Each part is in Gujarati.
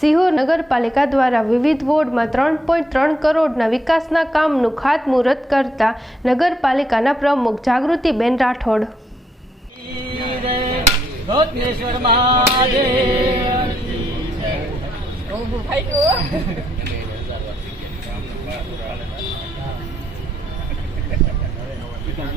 સિહોર નગરપાલિકા દ્વારા વિવિધ વોર્ડમાં ત્રણ પોઈન્ટ ત્રણ કરોડના વિકાસના કામનું ખાતમુહૂર્ત કરતા નગરપાલિકાના પ્રમુખ જાગૃતિબેન રાઠોડ. Thank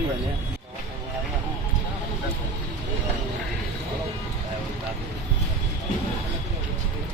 મહાદેવ.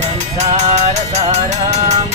संसारसारां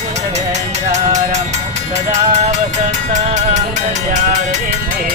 गुणवेन्द्रारां सदा वसन्तां कल्याणविन्दे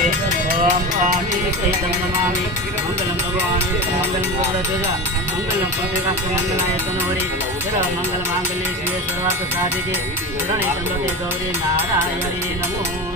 ॐ आमी सहितं नमामि मङ्गलं भगवान् मङ्गलं भगवद्वजा मङ्गलं पञ्चकाष्टमङ्गलाय तनोरे सर्वमङ्गलमाङ्गल्ये श्रिये सर्वार्थसाधिके शरणैतं गौरी नारायणे नमो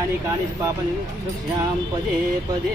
યાની કાની પાપન શ્યામ પદે પદે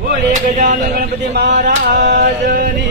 બોલે ગજાન ગણપતિ મહારાજની.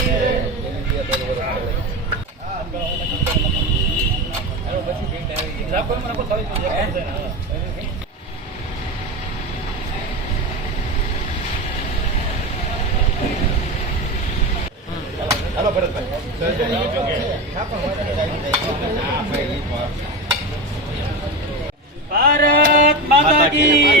ભારત માતા કી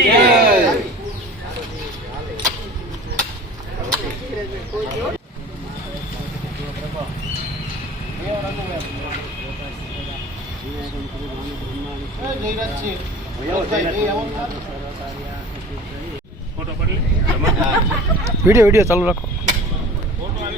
વીડિયો વીડિયો ચાલુ રાખો.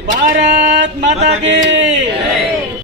ભારત માતા કી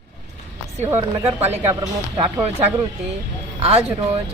સિહોર નગરપાલિકા પ્રમુખ રાઠોડ જાગૃતિ આજ રોજ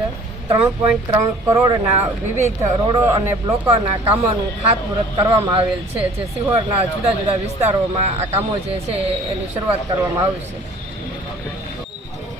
ત્રણ પોઈન્ટ ત્રણ કરોડના વિવિધ રોડો અને બ્લોકોના કામોનું ખાતમુહૂર્ત કરવામાં આવેલ છે, જે સિહોરના જુદા જુદા વિસ્તારોમાં આ કામો જે છે એની શરૂઆત કરવામાં આવશે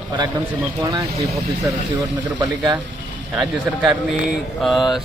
પરાક્રમસિંહ મકવાણા ચીફ ઓફિસર સિહોર નગરપાલિકા. રાજ્ય સરકારની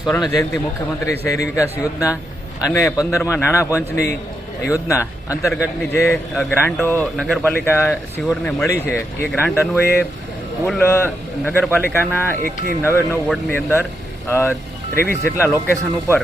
સ્વર્ણ જયંતિ મુખ્યમંત્રી શહેરી વિકાસ યોજના અને પંદરમાં નાણાં પંચની યોજના અંતર્ગતની જે ગ્રાન્ટો નગરપાલિકા સિહોરને મળી છે, એ ગ્રાન્ટ અન્વયે કુલ નગરપાલિકાના એકથી નવે નવ વોર્ડની અંદર ત્રેવીસ જેટલા લોકેશન ઉપર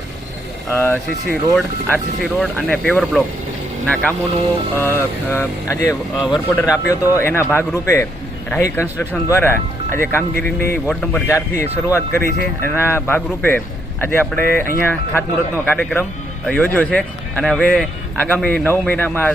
સીસી રોડ આરસીસી રોડ અને પેવર બ્લોકના કામોનું આજે વર્ક ઓર્ડર આપ્યો હતો. એના ભાગરૂપે રાહી કન્સ્ટ્રક્શન દ્વારા આજે કામગીરીની વોર્ડ નંબર ચારથી શરૂઆત કરી છે. એના ભાગરૂપે આજે આપણે અહીંયા ખાતમુહૂર્તનો કાર્યક્રમ યોજ્યો છે. અને હવે આગામી નવ મહિનામાં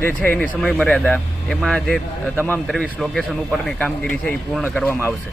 જે છે એની સમય મર્યાદા એમાં જે તમામ ત્રેવીસ લોકેશન ઉપરની કામગીરી છે એ પૂર્ણ કરવામાં આવશે.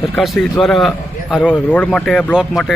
સરકારશ્રી દ્વારા આ રોડ માટે બ્લોક માટે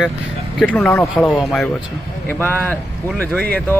કેટલું નાણું ફાળવવામાં આવ્યો છે? એમાં કુલ જોઈએ તો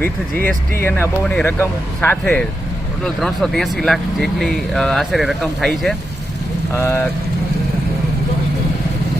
વિથ જીએસટી અને અબોવની રકમ સાથે ટોટલ ત્રણસો ત્યાંસી લાખ જેટલી આશરે રકમ થાય છે.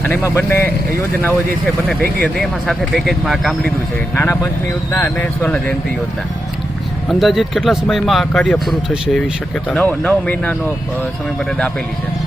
અને એમાં બંને યોજનાઓ જે છે બંને ભેગી હતી. એમાં સાથે પેકેજમાં કામ લીધું છે. નાણાં પંચની યોજના અને સ્વર્ણ જયંતિ યોજના. અંદાજિત કેટલા સમયમાં આ કાર્ય પૂરું થશે એવી શક્યતા? નવ નવ મહિનાનો સમય મર્યાદા આપેલી છે.